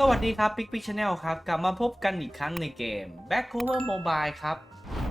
สวัสดีครับ Big Big Channel ครับ กลับมาพบกันอีกครั้งในเกม Back Cover Mobile ครับ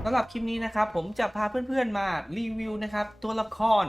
สำหรับคลิปนี้นะครับ ผมจะพาเพื่อนๆมารีวิวนะครับ ตัวละคร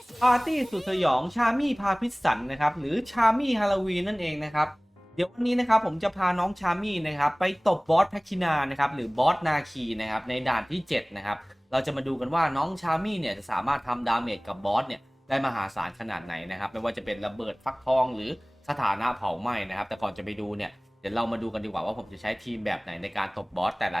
ปาร์ตี้สุดสยองชามี่พาพิสันนะครับ หรือชามี่ฮาโลวีนนั่นเองนะครับ เดี๋ยววันนี้นะครับผมจะพาน้องชามี่นะครับ ไปตบบอสแพคคินานะครับหรือบอสนาคีนะครับในด่านที่ 7 นะครับ เราจะมาดูกันว่าน้องชามี่เนี่ยจะสามารถทำดาเมจกับบอสเนี่ยได้มหาศาลขนาดไหนนะครับ ไม่ว่าจะเป็นระเบิดฟักทองหรือ สถานะเผาไหม้นะครับ แต่ก่อนจะไปดูเนี่ยเดี๋ยวเรามาดูกันดีกว่าว่าผมจะใช้ทีมแบบไหนในการตบบอสแต่ละ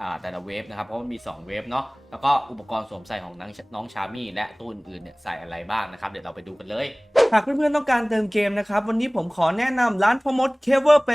อ่าแต่ละเวฟนะครับเพราะมันมี 2 เวฟเนาะแล้วก็อุปกรณ์สวมใส่ของน้องน้องชามี่และตัวอื่นๆเนี่ยใส่อะไรบ้างนะครับเดี๋ยวเราไปดูกันเลย หากเพื่อนๆต้องการเติมเกมนะครับ วันนี้ผมขอแนะนำร้านพมดเคเวอร์เป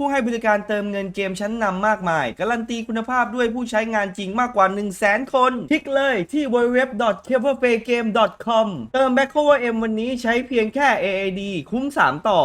ผู้ให้บริการเติมเงินเกมชั้นนำมากมาย การันตีคุณภาพด้วยผู้ใช้งานจริงมากกว่า 1 0 0 0 0แคน คลิกเลยที่ www.keverpaygame.com เติม Backover M วันนี้ใช้เพียงแค่ AAD คุ้ม 3 ต่อ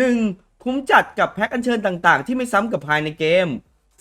1. คุ้มจัดกับแพ็คอัญเชิญต่างๆ ที่ไม่ซ้ำกับภายในเกม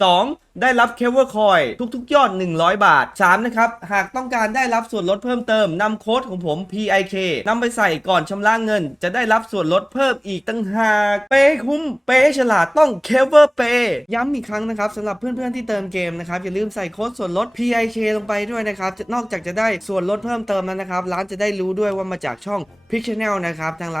2. ได้รับเคเวอร์คอยทุกๆ ยอด 100 บาท 3. นะครับ หากต้องการได้รับส่วนลดเพิ่มเติมนำโค้ดของผม PIK นำไปใส่ก่อนชำระเงิน จะได้รับส่วนลดเพิ่มอีกตั้งหากเปคุ้มเปฉลาดต้องเคเวอร์เปย์ย้ำอีกครั้งนะครับสำหรับเพื่อนๆที่เติมเกมนะครับอย่าลืมใส่โค้ดส่วนลด PIK ลงไปด้วยนะครับนอกจากจะได้ส่วนลดเพิ่มเติมแล้วนะครับร้านจะได้รู้ด้วยว่ามาจากช่องพิกชแนลนะครับทางร้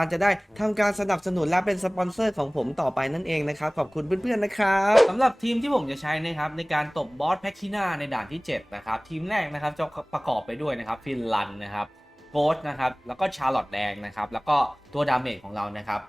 านจะได้ทำการสนับสนุนและเป็นสปอนเซอร์ของผมต่อไปนั่นเองนะครับขอบคุณเพื่อนๆนะครับสำหรับทีมที่ผมจะใช้นะครับในการตบบอสแพคคิน่าในด่านที่ 7 นะครับ ทีมแรกนะครับจะประกอบไปด้วยนะครับฟินลันนะครับโกสนะครับแล้วก็ชาร์ลอตแดงนะครับแล้วก็ตัวดาเมจของเรานะครับ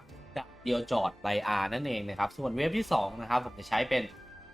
เดียวจอดไบอาร์นั่นเองนะครับส่วนเวฟที่2นะครับผมจะใช้เป็น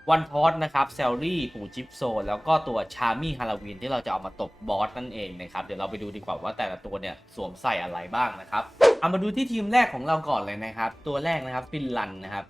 วันทอสนะครับเซลลี่ปู่จิปโซแล้วก็ตัวชามี่ฮาโลวีนที่เราจะเอามาตบบอสนั่นเองนะครับเดี๋ยวเราไปดูดีกว่าว่าแต่ละตัวเนี่ยสวมใส่อะไรบ้างนะครับเอามาดูที่ทีมแรกของเราก่อนเลยนะครับ ตัวแรกนะครับฟินลันนะครับ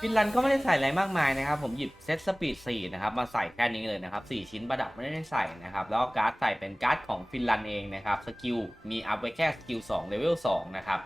ฟินลันก็ไม่ได้ใส่อะไรมากมายนะครับ ผมหยิบเซตสปีด4นะครับมาใส่แค่นี้เลยนะครับ 4 ชิ้นประดับไม่ได้ใส่นะครับ แล้วก็การ์ดใส่เป็นการ์ดของฟินลันเองนะครับ สกิลมีอัพไว้แค่สกิล2เลเวล2นะครับ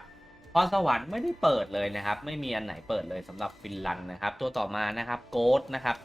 พรสวรรค์ไม่ได้เปิดเลยนะครับ ไม่มีอันไหนเปิดเลยสำหรับฟินลันนะครับ ตัวต่อมานะครับโกดนะครับ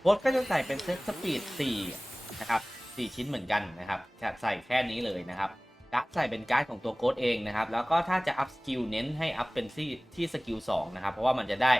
โกดก็จะใส่เป็นเซตสปีด4นะครับ4ชิ้นเหมือนกันนะครับจะใส่แค่นี้เลยนะครับ การ์ดใส่เป็นการ์ดของตัวโค้ดเองนะครับ แล้วก็ถ้าจะอัพสกิลเน้นให้อัพเป็นที่ที่สกิล2นะครับ เพราะว่ามันจะได้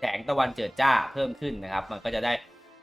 แสงตะวันเจิดจ้าเพิ่มขึ้นนะครับ มันก็จะได้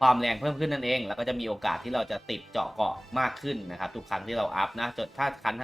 ความแรงเพิ่มขึ้นนั่นเอง แล้วก็จะมีโอกาสที่เราจะติดเจาะเกาะมากขึ้นนะครับ ทุกครั้งที่เราอัพนะจนถ้าขั้น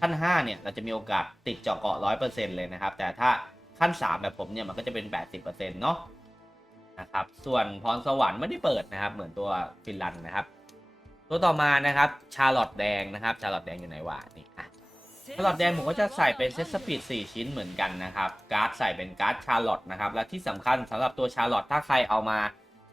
ขั้น5เนี่ยเราจะมีโอกาสติดเจาะเกาะ 100%เลยนะครับ แต่ถ้าขั้น 3 แบบผมเนี่ยมันก็จะเป็น 80%เนาะนะครับ ส่วนพรสวรรค์ไม่ได้เปิดนะครับ เหมือนตัวฟินลันนะครับ ตัวต่อมานะครับ ชาร์ลอตแดงนะครับ ชาร์ลอตแดงอยู่ไหนวะนี่อะชาร์ลอตแดงผมก็จะใส่เป็นเซตสปีด4ชิ้นเหมือนกันนะครับ การ์ดใส่เป็นการ์ดชาร์ลอตนะครับ และที่สำคัญสำหรับตัวชาร์ลอตถ้าใครเอามา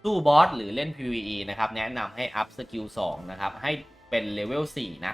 สู้บอสหรือเล่น PVE นะครับ แนะนำให้อัพสกิล2นะครับ ให้เป็นเลเวล4นะ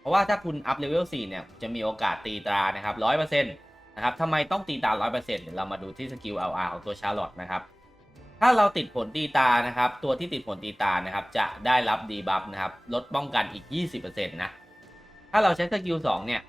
เพราะว่าถ้าคุณอัพเลเวล4เนี่ย จะมีโอกาสตีตรานะครับ100%นะครับทำไมต้องตีตรา100%เดี๋ยวเรามาดูที่สกิล LR ของตัวชาร์ลอตนะครับ ถ้าเราติดผลตีตานะครับ ตัวที่ติดผลตีตานะครับ จะได้รับดีบัฟนะครับ ลดป้องกันอีก 20%นะ ถ้าเราใช้สกิล2เนี่ย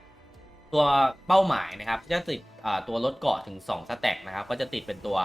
ตัวเป้าหมายนะครับ จะติดตัวลดเกาะถึง2สแต็กนะครับ ก็จะติดเป็นตัว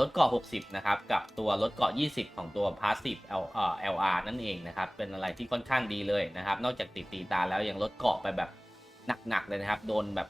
ลดเกาะ 60 นะครับ กับตัวลดเกาะ 20 ของตัว Passive L อ่า LR นั่นเองนะครับ เป็นอะไรที่ค่อนข้างดีเลยนะครับ นอกจากติดตีตาแล้วยังลดเกาะไปแบบหนักๆเลยนะครับ โดนแบบ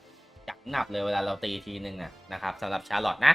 จักหนับเลยเวลาเราตีทีนึงนะนะครับสำหรับชาร์ลอตนะ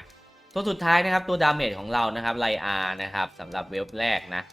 ตัวสุดท้ายนะครับตัวดาเมจของเรานะครับไลอาร์นะครับสำหรับเวฟแรกนะ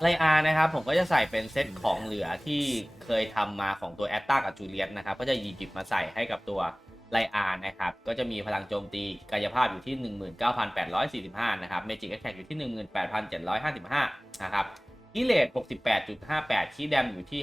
ไลอาร์นะครับผมก็จะใส่เป็นเซตของเหลือที่เคยทำมาของตัวแอตตากับจูเลียนนะครับก็จะหยิบมาใส่ให้กับตัวไลอาร์นะครับก็จะมีพลังโจมตีกายภาพอยู่ที่ 19,845 นะครับเมจิกแอคแท็กอยู่ที่ 18,755 นะครับคีเลต68.58คีแดมอยู่ที่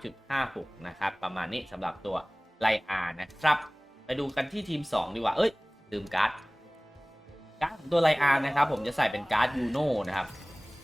53.56 นะครับ ประมาณนี้สำหรับตัวไลอาร์นะครับ ไปดูกันที่ทีม 2 ดีกว่า เอ้ย ลืมการ์ดการ์ดของตัวไลอาร์นะครับ ผมจะใส่เป็นการ์ดยูโน่นะครับ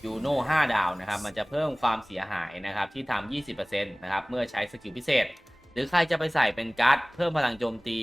ยูโน่5ดาวนะครับ มันจะเพิ่มความเสียหายนะครับที่ทำ20%นะครับเมื่อใช้สกิลพิเศษ หรือใครจะไปใส่เป็นการ์ดเพิ่มพลังโจมตี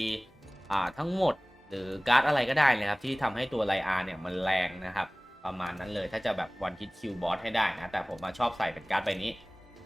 อ่าทั้งหมด หรือการ์ดอะไรก็ได้นะครับ ที่ทำให้ตัวไลอาร์เนี่ยมันแรงนะครับ ประมาณนั้นเลยถ้าจะแบบวันคิดคิวบอสให้ได้นะแต่ผมมาชอบใส่เป็นการ์ดใบนี้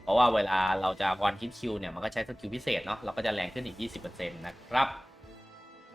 เพราะว่าเวลาเราจะวันคิดคิวเนี่ยมันก็ใช้สกิลพิเศษเนาะเราก็จะแรงขึ้นอีก 20%นะครับ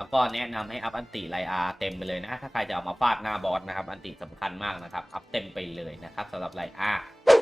แล้วก็แนะนำให้อัพอันติไลอาเต็มไปเลยนะถ้าใครจะเอามาฟาดหน้าบอสนะครับอันติสำคัญมากนะครับอัพเต็มไปเลยนะครับสำหรับไลอา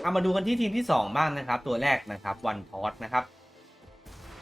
เอามาดูกันที่ทีมที่ 2 บ้างนะครับ ตัวแรกนะครับวันทอสนะครับ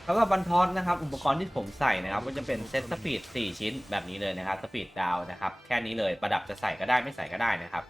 สำหรับวันทอสนะครับอุปกรณ์ที่ผมใส่นะครับก็จะเป็นเซตสปีด4 ชิ้นแบบนี้เลยนะครับสปีดดาวนะครับแค่นี้เลยประดับจะใส่ก็ได้ไม่ใส่ก็ได้นะครับ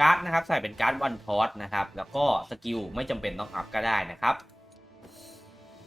การ์ดนะครับใส่เป็นการ์ดวันทอสนะครับแล้วก็สกิลไม่จำเป็นต้องอัพก็ได้นะครับ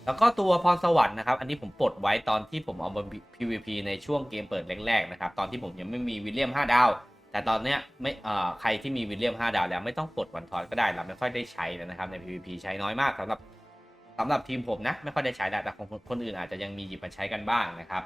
แล้วก็ตัวพรสวรรค์นะครับ อันนี้ผมปลดไว้ตอนที่ผมเอามา PVP ในช่วงเกมเปิดแรกๆนะครับ ตอนที่ผมยังไม่มีวิลเลียม 5 ดาว แต่ตอนเนี้ยไม่เอ่อใครที่มีวิลเลียม 5 ดาวแล้วไม่ต้องปลดวันทอสก็ได้เราไม่ค่อยได้ใช้แล้วนะครับใน PVP ใช้น้อยมากสำหรับสำหรับทีมผมนะ ไม่ค่อยได้ใช้แต่ของคนอื่นอาจจะยังมีหยิบมาใช้กันบ้างนะครับ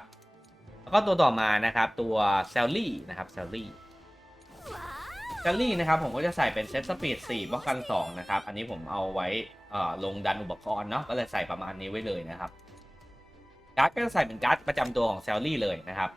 แล้วก็ตัวต่อมานะครับตัวเซลลี่นะครับเซลลี่เจลลี่นะครับผมก็จะใส่เป็นเซตสปีด4ป้องกัน2นะครับอันนี้ผมเอาไว้ ลงดันอุปกรณ์เนาะก็เลยใส่ประมาณนี้ไว้เลยนะครับการ์ดก็จะใส่เป็นการ์ดประจำตัวของเซลลี่เลยนะครับ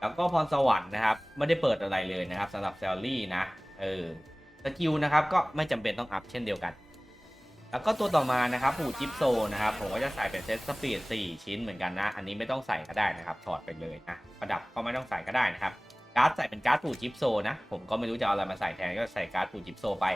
แล้วก็พรสวรรค์นะครับ ไม่ได้เปิดอะไรเลยนะครับสำหรับเซลลี่นะเออสกิลนะครับก็ไม่จำเป็นต้องอัพเช่นเดียวกัน แล้วก็ตัวต่อมานะครับปูจิปโซนะครับผมก็จะใส่เป็นเซตสปีด4ชิ้นเหมือนกันนะ อันนี้ไม่ต้องใส่ก็ได้นะครับถอดไปเลยนะประดับก็ไม่ต้องใส่ก็ได้นะครับการ์ดใส่เป็นการ์ดปูจิปโซนะผมก็ไม่รู้จะเอาอะไรมาใส่แทนก็ใส่การ์ดปูจิปโซไป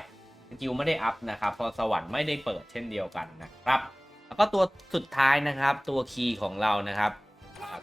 กิลไม่ได้อัพนะครับพอสวรรค์ไม่ได้เปิดเช่นเดียวกันนะครับ แล้วก็ตัวสุดท้ายนะครับตัวคีย์ของเรานะครับ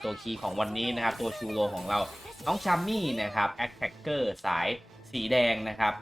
ตัวคีย์ของวันนี้นะครับ ตัวชูโรของเราน้องชัมมี่นะครับแอคแท็กเกอร์สายสีแดงนะครับ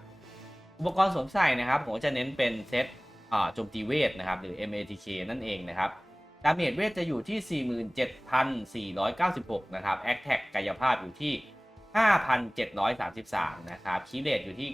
อุปกรณ์สวมใส่นะครับ ผมจะเน้นเป็นเซตโจมตีเวทนะครับ หรือ MATK นั่นเองนะครับดาเมจเวทจะอยู่ที่ 47,496 นะครับแอคแท็กกายภาพอยู่ที่ 5,733 นะครับคีเรทอยู่ที่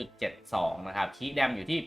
93.72 นะครับคีแดมอยู่ที่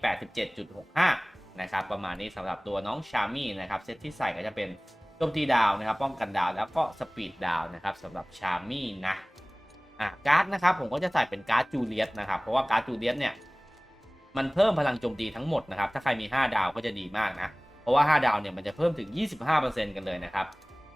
87.65 นะครับ ประมาณนี้สำหรับตัวน้องชามี่นะครับ เซตที่ใส่ก็จะเป็นโจมตีดาวนะครับ ป้องกันดาวแล้วก็สปีดดาวนะครับสำหรับชามี่นะอะการ์ดนะครับ ผมก็จะใส่เป็นการ์ดจูเลียสนะครับ เพราะว่าการ์ดจูเลียสเนี่ย มันเพิ่มพลังโจมตีทั้งหมดนะครับ ถ้าใครมี 5 ดาวก็จะดีมากนะ เพราะว่า 5 ดาวเนี่ยมันจะเพิ่มถึง 25%กันเลยนะครับ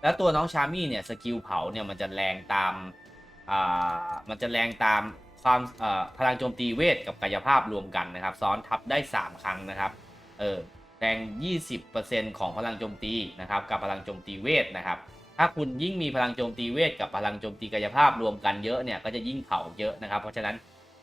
แล้วตัวน้องชามี่เนี่ยสกิลเผาเนี่ยมันจะแรงตาม มันจะแรงตามความพลังโจมตีเวทกับกายภาพรวมกันนะครับ ซ้อนทับได้ 3 ครั้งนะครับเออแรง 20%ของพลังโจมตีนะครับกับพลังโจมตีเวทนะครับ ถ้าคุณยิ่งมีพลังโจมตีเวทกับพลังโจมตีกายภาพรวมกันเยอะเนี่ยก็จะยิ่งเผาเยอะนะครับ เพราะฉะนั้น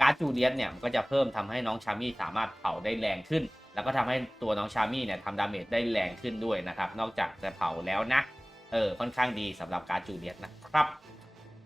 การจูเลียสเนี่ยก็จะเพิ่มทำให้น้องชามี่สามารถเผาได้แรงขึ้น แล้วก็ทำให้ตัวน้องชามี่เนี่ยทำดาเมจได้แรงขึ้นด้วยนะครับ นอกจากจะเผาแล้วนะเออค่อนข้างดีสำหรับการจูเลียสนะครับ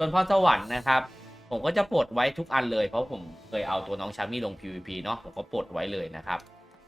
ส่วนพรสวรรค์นะครับ ผมก็จะปลดไว้ทุกอันเลย เพราะผมเคยเอาตัวน้องชามี่ลง PVP เนาะผมก็ปลดไว้เลยนะครับ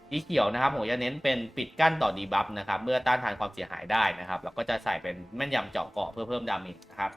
สีเขียวนะครับผมจะเน้นเป็นปิดกั้นต่อดีบัฟนะครับเมื่อต้านทานความเสียหายได้นะครับแล้วก็จะใส่เป็นแม่นยำเจาะเกาะเพื่อเพิ่มดาเมจนะครับ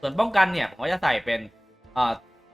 ส่วนป้องกันเนี่ยผมก็จะใส่เป็น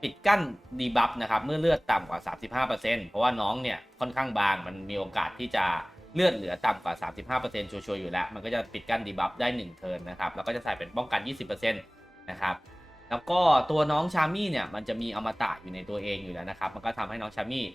ปิดกั้นดีบัฟนะครับเมื่อเลือดต่ำกว่า 35%เพราะว่าน้องเนี่ยค่อนข้างบางมันมีโอกาสที่จะเลือดเหลือต่ำกว่า 35%ชัวร์ๆอยู่แล้ว มันก็จะปิดกั้นดีบัฟได้ 1 เทิร์นนะครับแล้วก็จะใส่เป็นป้องกัน 20% นะครับ แล้วก็ตัวน้องชามี่เนี่ยมันจะมีอมตะอยู่ในตัวเองอยู่แล้วนะครับ มันก็ทำให้น้องชามี่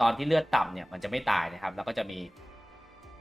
ตอนที่เลือดต่ำเนี่ยมันจะไม่ตายนะครับ แล้วก็จะมี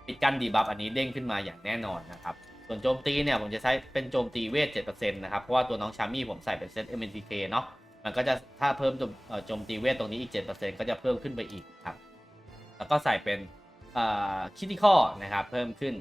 ปิดกั้นดีบัฟอันนี้เด้งขึ้นมาอย่างแน่นอนนะครับ ส่วนโจมตีเนี่ยผมจะใช้เป็นโจมตีเวท7%นะครับ เพราะว่าตัวน้องชามี่ผมใส่เป็นเซต MNTK เนาะ มันก็จะถ้าเพิ่มโจมเอ่อโจมตีเวทตรงนี้อีก 7%ก็จะเพิ่มขึ้นไปอีกครับ แล้วก็ใส่เป็นคิติคอนะครับ เพิ่มขึ้น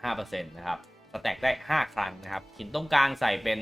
2.5%นะครับ สแต็กได้ 5 ครั้งนะครับ หินตรงกลางใส่เป็น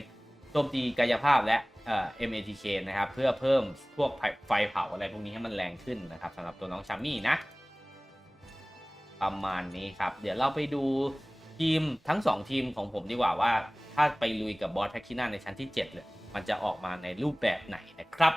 โจมตีกายภาพและเอ่อ MATK นะครับ เพื่อเพิ่มพวกไฟไฟเผาอะไรพวกนี้ให้มันแรงขึ้นนะครับสำหรับตัวน้องชามี่นะ ประมาณนี้ครับ เดี๋ยวเราไปดูทีมทั้ง 2 ทีมของผมดีกว่าว่า ถ้าไปลุยกับบอสแพคคิน่าในชั้นที่ 7 เลย มันจะออกมาในรูปแบบไหนนะครับ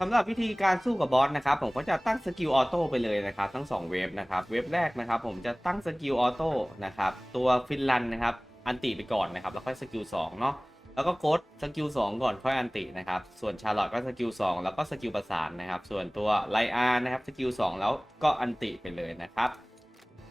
สำหรับวิธีการสู้กับบอสนะครับ ผมก็จะตั้งสกิลออโต้ไปเลยนะครับ ทั้ง 2 เวฟนะครับเวฟแรกนะครับ ผมจะตั้งสกิลออโต้นะครับตัวฟินลันนะครับอันติไปก่อนนะครับ แล้วค่อยสกิล2เนาะ แล้วก็โค้ดสกิล2ก่อนค่อยอันตินะครับ ส่วนชาร์ลอตก็สกิล2แล้วก็สกิลประสานนะครับ ส่วนตัวไลอาร์นะครับสกิล2แล้วก็อันติไปเลยนะครับ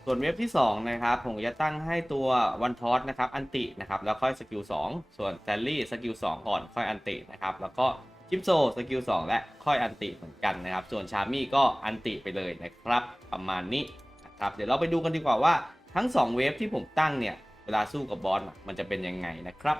ส่วนเว็บที่ 2 นะครับ ผมจะตั้งให้ตัววันทอสนะครับอันตินะครับแล้วค่อยสกิล2ส่วนแซลลี่สกิล2ก่อนค่อยอันตินะครับแล้วก็จิปโซสกิล2และค่อยอันติเหมือนกันนะครับ ส่วนชามี่ก็อันติไปเลยนะครับประมาณนี้นะครับเดี๋ยวเราไปดูกันดีกว่าว่าทั้ง 2 เวฟที่ผมตั้งเนี่ยเวลาสู้กับบอสมันจะเป็นยังไงนะครับ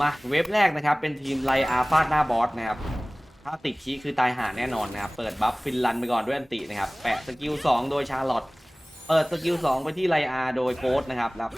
มาเวฟแรกนะครับ เป็นทีมไลอาฟาดหน้าบอสนะครับ ถ้าติดคีคือตายหาแน่นอนนะครับ เปิดบัฟฟินลันไปก่อนด้วยอันตินะครับ แปะสกิล 2 โดยชาร์ลอตเปิดสกิล 2 ไปที่ไลอาโดยโค้ดนะครับแล้ว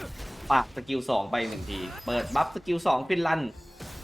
ปะสกิล 2 ไปหนึ่งที เปิดบัฟสกิล 2 ฟินลัน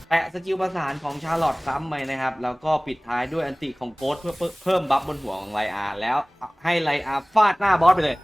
แปะสกิลประสานของชาร์ลอตซ้ำไปนะครับ แล้วก็ปิดท้ายด้วยอันติของโค้ดเพื่อเพิ่มบัฟบนหัวของไลอาแล้วให้ไลอาฟาดหน้าบอสไปเลย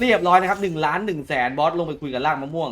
เรียบร้อยนะครับหนึ่งล้านหนึ่งแสนบอสลงไปคุยกับล่างมะม่วง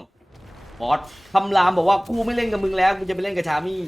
บอสคำรามบอกว่ากูไม่เล่นกับมึงแล้วกูจะไปเล่นกับชามี่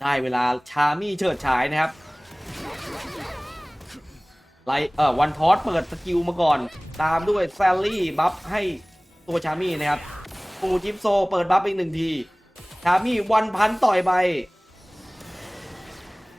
ได้เวลาชามี่เฉิดฉายนะครับไลเอ่อวันทอสเปิดสกิลมาก่อน ตามด้วยแซลลี่บัฟให้ตัวชามี่นะครับปูจิปโซเปิดบัฟอีกหนึ่งที ชามี่วันพันต่อยไป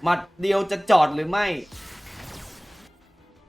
หมัดเดียวจะจอดหรือไม่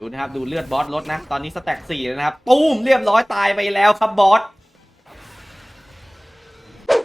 ดูนะครับดูเลือดบอสลดนะ ตอนนี้สแต็กสี่นะครับตูมเรียบร้อยตายไปแล้วครับบอส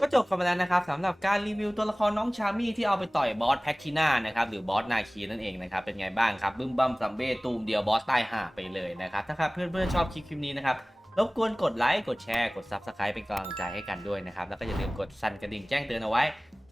ก็จบกันไปแล้วนะครับสำหรับการรีวิวตัวละครน้องชามี่ที่เอาไปต่อยบอสแพ็กทีน่านะครับหรือบอสนาคีนั่นเองนะครับเป็นไงบ้างครับบึ้มบัมซัมเบ้ตูมเดียวบอสตายห่าไปเลยนะครับถ้าครับเพื่อนๆชอบคลิปคลิปนี้นะครับรบกวนกดไลค์กดแชร์กด Subscribe เป็นกำลังใจให้กันด้วยนะครับแล้วก็อย่าลืมกดสั่นกระดิ่งแจ้งเตือนเอาไว้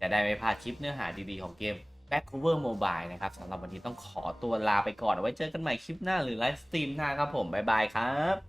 จะได้ไม่พลาดคลิปเนื้อหาดีๆของเกม Vancouver Mobile นะครับสำหรับวันนี้ต้องขอตัวลาไปก่อนเอาไว้เจอกันใหม่คลิปหน้าหรือไลฟ์สตรีมหน้าครับผม บ๊ายบายครับ